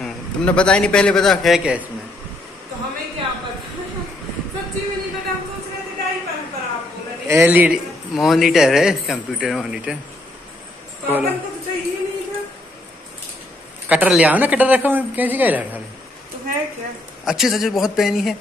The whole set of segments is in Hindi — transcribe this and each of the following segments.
हाँ, तुमने बताया नहीं पहले बता है क्या इसमें? तो हमें क्या पता? सच्ची में नहीं पता हम सोच रहे थे पर आप बोल रहे एलईडी मॉनिटर है कंप्यूटर मॉनिटर। तो चाहिए नहीं था। कटर ले आओ ना कटर रखा हुआ कैसे क्या रखा है? तो है क्या? अच्छे से बहुत पहनी है।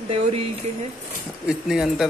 देवरी के है। इतनी अंतर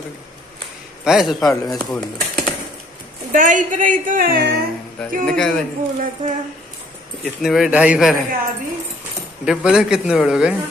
पैसे फाड़ लो ऐसे बोल लो। ही तो है। हाँ, डायपर निकाल बोला था? इतने बड़े ड्राइवर है। डिब्बे देखो कितने बड़े हो गए। हाँ,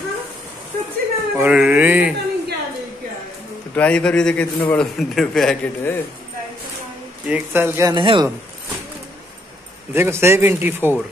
सच्ची में हम अरे। पता नहीं क्या लेके आए हो। तो ड्राइवर भी तो कितने बड़े पैकेट है। एक साल का है वो। देखो सेवेंटी फोर।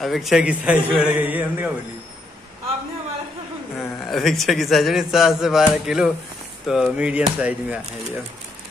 अपेक्षा की साइज़ बढ़ गई है हमने क्या बोली। आपने हमारा हाँ, अपेक्षा की साइज़ बढ़ी सात से बारह किलो। तो मीडियम साइज़ में आया है ये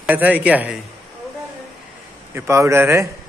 ऐसा है क्या है? ये पाउडर है।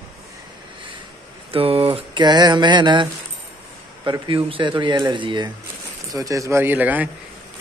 तो क्या है हमें है ना परफ्यूम से थोड़ी एलर्जी है। तो सोचा इस बार ये लगाएँ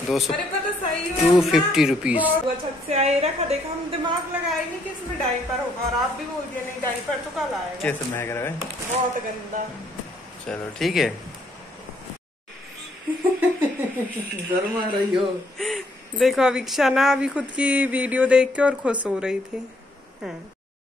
दो सौ टू फिफ्टी सही है। 250 रुपीस। बहुत छत से आए रखा देखा हम दिमाग लगाए नहीं कि इसमें डायपर होगा और आप भी बोल नहीं डायपर तो कल आएगा। कैसे महक रहा है? बहुत गंदा। चलो ठीक है। रही हो। देखो अभिक्षा ना अभी खुद की वीडियो देख के और खुश हो रही थी।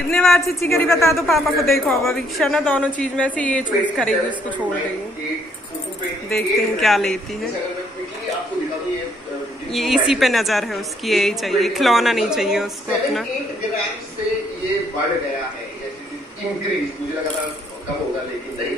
कितने बार चिच्ची करी बता दो, पापा को देखो अब अभिक्षा ना दोनों चीज़ में से ये चूज़ करेगी, उसको छोड़ देगी। देखते हैं क्या लेती है। ये इसी पे नज़र है उसकी, यही चाहिए, खिलौना नहीं चाहिए उसको अपना।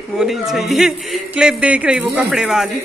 वो नहीं चाहिए क्लिप देख रही, वो कपड़े वाली।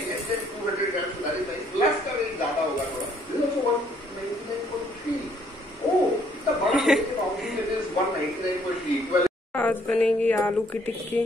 आज बनेगी, आलू की टिक्की।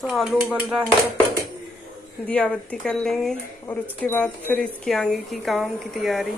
तो आलू उबल रहा है तक दिया बत्ती कर लेंगे, और उसके बाद फिर इसकी आगे की काम की तैयारी।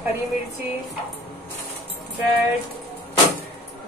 हरी मिर्ची, ब्रेड,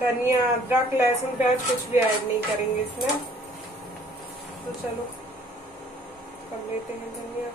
धनिया, अदरक, लहसुन, प्याज, कुछ भी ऐड नहीं करेंगे इसमें। तो चलो, कर लेते हैं धनिया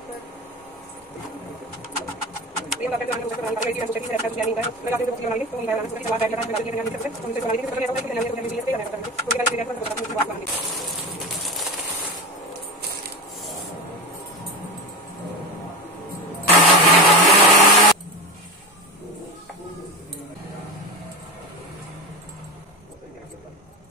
कट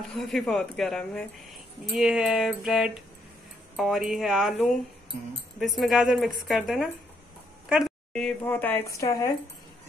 आलू अभी बहुत गर्म है। ये है ब्रेड और ये है आलू। इसमें गाजर मिक्स कर देना। कर दे ये बहुत एक्स्ट्रा है।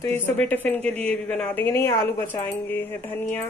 तो ये सुबह टिफ़िन के लिए भी बना देंगे। नहीं आलू बचाएँगे है धनिया।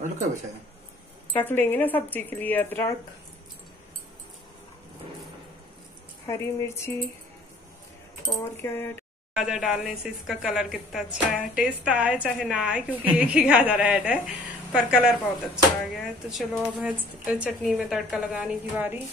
क्या रख लेंगे ना सब्ज़ी के लिए अदरक। हरी मिर्ची। और क्या है? गाजर डालने से इसका कलर कितना अच्छा है। टेस्ट आए चाहे ना आए क्योंकि एक ही गाजर ऐड है। पर कलर बहुत अच्छा आ गया है। तो चलो अब है चटनी में तड़का लगाने की बारी।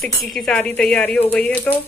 टिक्की की सारी तैयारी हो गई है तो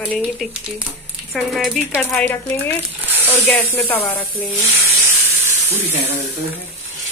बनेगी टिक्की। संग में भी कढ़ाई रख लेंगे और गैस में तवा रख लेंगे।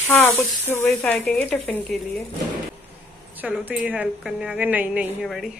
हाँ कुछ सुबह सेकेंगे टिफ़िन के लिए। चलो तो ये हेल्प करने आ गए। नहीं नहीं है बड़ी।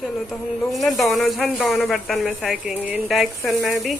चलो तो हम लोग ना दोनों जन दोनों बर्तन में सेकेंगे इंडक्शन में भी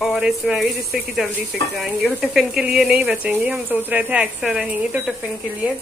और इसमें भी जिससे कि जल्दी सीख जाएँगे और टिफ़िन के लिए नहीं बचेंगे। हम सोच रहे थे एक्स्ट्रा रहेंगे तो टिफ़िन के लिए।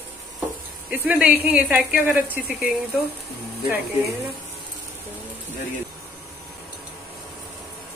इसमें देखेंगे सेक के अगर अच्छी सीखेंगी तो। सेकेंगे है ना।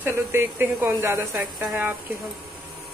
चलो देखते हैं कौन ज़्यादा सेकता है आपके हम।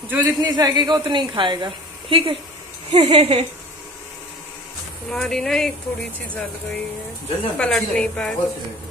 जो जितनी सेकेगा उतनी ही खाएगा। ठीक है? हमारी ना एक थोड़ी सी जल गई है। पलट नहीं पाए।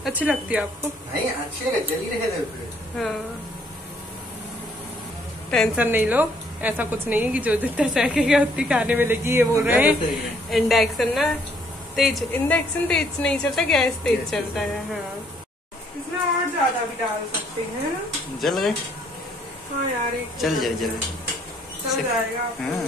अच्छी लगती है आपको? नहीं अच्छे लगे। जल रहे हाँ। टेंशन नहीं लो ऐसा कुछ नहीं है कि जो जितना सेकेगा उतनी खाने मिलेगी ये बोल रहे हैं। इंडक्शन ना तेज इंडक्शन तेज नहीं चलता गैस तेज चलता है हाँ। इसमें और ज़्यादा भी डाल सकते हैं। जल गए? हाँ यार एक चल जाए जल चल जाएगा। हाँ।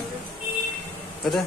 पता?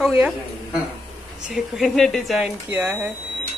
हो गया? हाँ। देखो इन्हें डिज़ाइन किया है।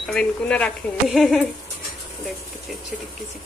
अब इनको ना रखेंगे। देख कितनी अच्छी टिक्की सी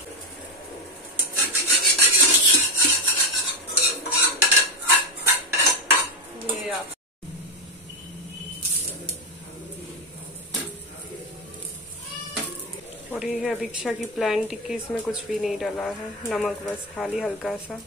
और ये है अभिक्षा की प्लान टिक्की इसमें कुछ भी नहीं डाला है। नमक बस खाली हल्का सा।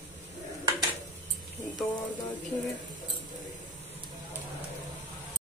दो और बाकी है।